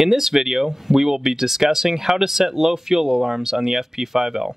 In this video, we will be discussing how to set low fuel alarms on the FP5L.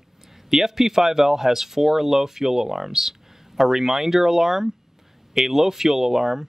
The FP5L has four low fuel alarms, a reminder alarm, a low fuel alarm,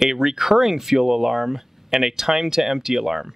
a recurring fuel alarm, and a time to empty alarm.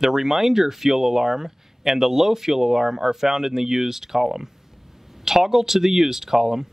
The reminder fuel alarm and the low fuel alarm are found in the used column. Toggle to the used column,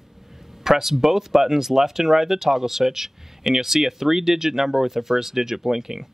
press both buttons left and right of the toggle switch, and you'll see a three digit number with the first digit blinking.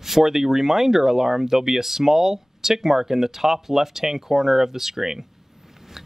For the reminder alarm, there'll be a small tick mark in the top left-hand corner of the screen.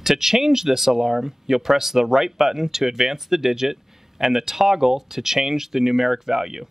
To change this alarm, you'll press the right button to advance the digit and the toggle to change the numeric value.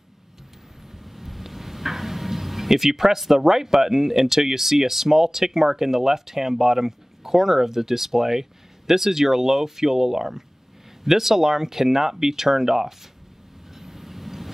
If you press the right button until you see a small tick mark in the left-hand bottom corner of the display, this is your low fuel alarm. This alarm cannot be turned off.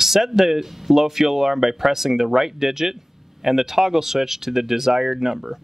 Set the low fuel alarm by pressing the right digit and the toggle switch to the desired number.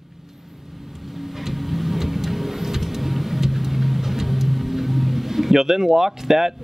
You'll then lock that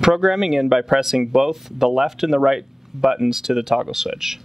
programming in by pressing both the left and the right buttons to the toggle switch.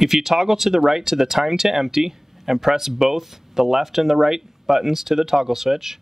If you toggle to the right to the time to empty and press both the left and the right buttons to the toggle switch,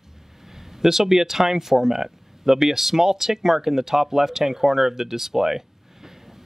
this will be a time format there'll be a small tick mark in the top left-hand corner of the display.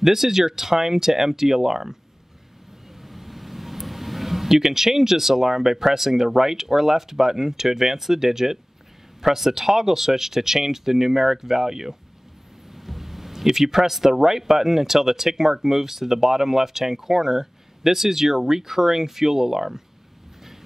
This is your time to empty alarm. You can change this alarm by pressing the right or left button to advance the digit, press the toggle switch to change the numeric value. If you press the right button until the tick mark moves to the bottom left-hand corner, this is your recurring fuel alarm.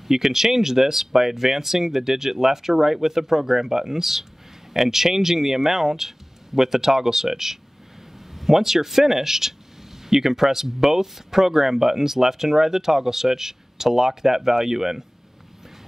You can change this by advancing the digit left or right with the program buttons, and changing the amount with the toggle switch. Once you're finished, you can press both program buttons, left and right of the toggle switch, to lock that value in.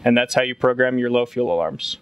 And that's how you program your low fuel alarms.